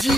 Song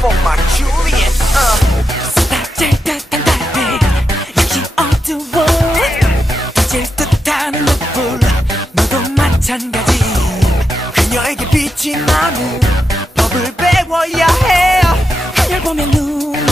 for my Juliet. 역시 어두워 질 듯하는 눈불 너도 마찬가지 그녀에게 빛이 나는 법을 배워야 해. 그녀를 보면 눈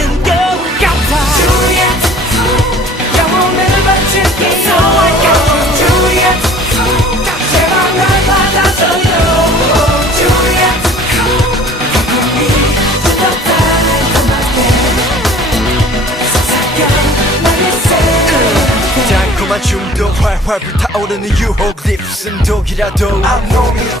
달콤한 춤도 활활 불타오르는 유혹 립슨 독이라도. I know it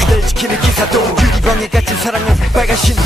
그댈 지키는 기사도 유리병에 갇힌 사랑은 빨간 신호.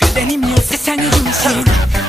그대님요 세상의 중심.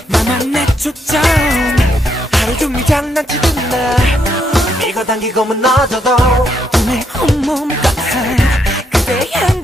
나만 내 초점. 하루 종일 장난치던 나. 이거 당기고 무너져도. 눈에 온몸을 꽉찬 그대 향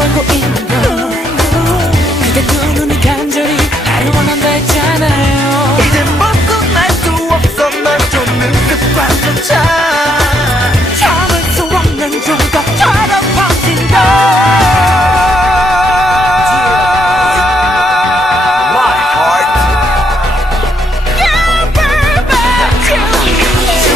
穿过阴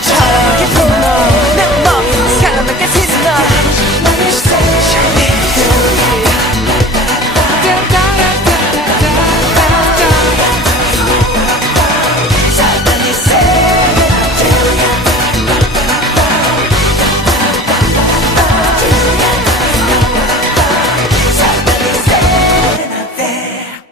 찾아